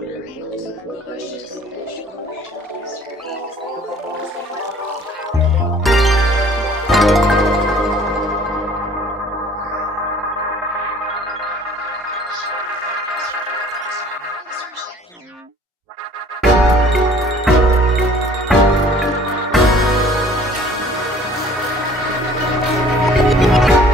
Real time, precious, special.